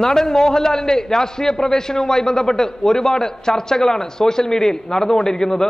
നടൻ മോഹൻലാലിന്റെ രാഷ്ട്രീയ പ്രവേശനവുമായി ബന്ധപ്പെട്ട് ഒരുപാട് ചർച്ചകളാണ് സോഷ്യൽ മീഡിയയിൽ നടന്നുകൊണ്ടിരിക്കുന്നത്.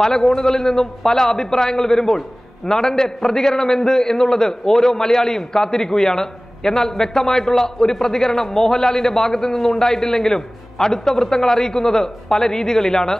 പല കോണുകളിൽ നിന്നും പല അഭിപ്രായങ്ങൾ വരുമ്പോൾ നടന്റെ പ്രതികരണം എന്ത് എന്നുള്ളത് ഓരോ മലയാളിയും കാത്തിരിക്കുകയാണ്. എന്നാൽ വ്യക്തമായിട്ടുള്ള ഒരു പ്രതികരണം മോഹൻലാലിന്റെ ഭാഗത്തു നിന്നും ഉണ്ടായിട്ടില്ലെങ്കിലും അടുത്ത വൃത്തങ്ങൾ അറിയിക്കുന്നത് പല രീതികളിലാണ്.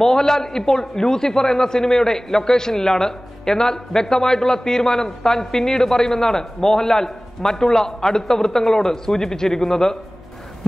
മോഹൻലാൽ ഇപ്പോൾ ലൂസിഫർ എന്ന സിനിമയുടെ ലൊക്കേഷനിലാണ്. എന്നാൽ വ്യക്തമായിട്ടുള്ള തീരുമാനം താൻ പിന്നീട് പറയുമെന്നാണ് മോഹൻലാൽ മറ്റുള്ള അടുത്ത വൃത്തങ്ങളോട് സൂചിപ്പിച്ചിരിക്കുന്നത്.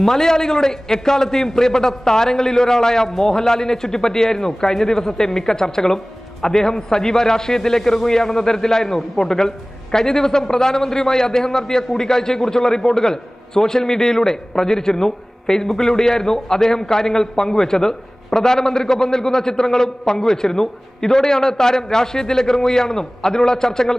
മലയാളികളുടെ എക്കാലത്തെയും പ്രിയപ്പെട്ട താരങ്ങളിൽ ഒരാളായ മോഹൻലാലിനെ ചുറ്റിപ്പറ്റിയായിരുന്നു കഴിഞ്ഞ ദിവസത്തെ മിക്ക ചർച്ചകളും. അദ്ദേഹം സജീവ രാഷ്ട്രീയത്തിലേക്ക് ഇറങ്ങുകയാണെന്ന തരത്തിലായിരുന്നു റിപ്പോർട്ടുകൾ. കഴിഞ്ഞ ദിവസം പ്രധാനമന്ത്രിയുമായി അദ്ദേഹം നടത്തിയ കൂടിക്കാഴ്ചയെക്കുറിച്ചുള്ള റിപ്പോർട്ടുകൾ സോഷ്യൽ മീഡിയയിലൂടെ പ്രചരിച്ചിരുന്നു. ഫേസ്ബുക്കിലൂടെയായിരുന്നു അദ്ദേഹം കാര്യങ്ങൾ പങ്കുവച്ചത്. പ്രധാനമന്ത്രിക്കൊപ്പം നിൽക്കുന്ന ചിത്രങ്ങളും പങ്കുവച്ചിരുന്നു. ഇതോടെയാണ് താരം രാഷ്ട്രീയത്തിലേക്ക് ഇറങ്ങുകയാണെന്നും അതിനുള്ള ചർച്ചകൾ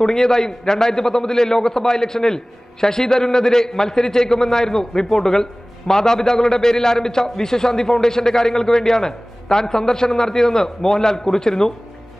തുടങ്ങിയതായും രണ്ടായിരത്തി പത്തൊമ്പതിലെ ലോക്സഭാ ഇലക്ഷനിൽ ശശി തരൂരിനെതിരെ മത്സരിച്ചേക്കുമെന്നായിരുന്നു റിപ്പോർട്ടുകൾ. മാതാപിതാക്കളുടെ പേരിൽ ആരംഭിച്ച വിശ്വശാന്തി ഫൗണ്ടേഷന്റെ കാര്യങ്ങൾക്ക് വേണ്ടിയാണ് താൻ സന്ദർശനം നടത്തിയതെന്ന് മോഹൻലാൽ കുറിച്ചിരുന്നു.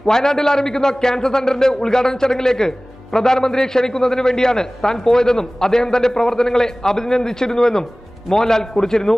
വയനാട്ടിൽ ആരംഭിക്കുന്ന ക്യാൻസർ സെന്ററിന്റെ ഉദ്ഘാടന ചടങ്ങിലേക്ക് പ്രധാനമന്ത്രിയെ ക്ഷണിക്കുന്നതിന് വേണ്ടിയാണ് താൻ പോയതെന്നും അദ്ദേഹം തന്റെ പ്രവർത്തനങ്ങളെ അഭിനന്ദിച്ചിരുന്നുവെന്നും മോഹൻലാൽ കുറിച്ചിരുന്നു.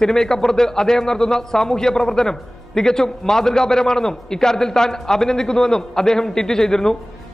സിനിമയ്ക്കപ്പുറത്ത് അദ്ദേഹം നടത്തുന്ന സാമൂഹ്യ പ്രവർത്തനം തികച്ചും മാതൃകാപരമാണെന്നും ഇക്കാര്യത്തിൽ താൻ അഭിനന്ദിക്കുന്നുവെന്നും അദ്ദേഹം ട്വീറ്റ് ചെയ്തിരുന്നു.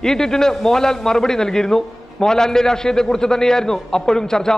ഈ ട്വീറ്റിന് മോഹൻലാൽ മറുപടി നൽകിയിരുന്നു. മോഹൻലാലിന്റെ രാഷ്ട്രീയത്തെക്കുറിച്ച് തന്നെയായിരുന്നു അപ്പോഴും ചർച്ച.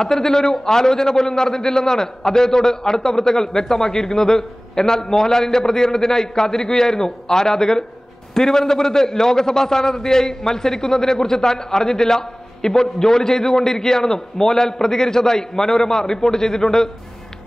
അത്തരത്തിലൊരു ആലോചന പോലും നടന്നിട്ടില്ലെന്നാണ് അദ്ദേഹത്തോട് അടുത്ത വൃത്തങ്ങൾ വ്യക്തമാക്കിയിരിക്കുന്നത്. എന്നാൽ മോഹൻലാലിന്റെ പ്രതികരണത്തിനായി കാത്തിരിക്കുകയായിരുന്നു ആരാധകർ. തിരുവനന്തപുരത്ത് ലോക്സഭാ സ്ഥാനാർത്ഥിയായി മത്സരിക്കുന്നതിനെ കുറിച്ച് താൻ അറിഞ്ഞിട്ടില്ല. ഇപ്പോൾ ജോലി ചെയ്തുകൊണ്ടിരിക്കുകയാണെന്നും മോഹൻലാൽ പ്രതികരിച്ചതായി മനോരമ റിപ്പോർട്ട് ചെയ്തിട്ടുണ്ട്.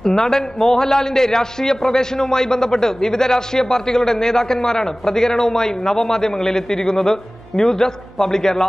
നടൻ മോഹൻലാലിന്റെ രാഷ്ട്രീയ പ്രവേശനവുമായി ബന്ധപ്പെട്ട് വിവിധ രാഷ്ട്രീയ പാർട്ടികളുടെ നേതാക്കന്മാരാണ് പ്രതികരണവുമായി നവമാധ്യമങ്ങളിൽ എത്തിയിരിക്കുന്നത്. News desk public Kerala.